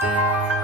Bye.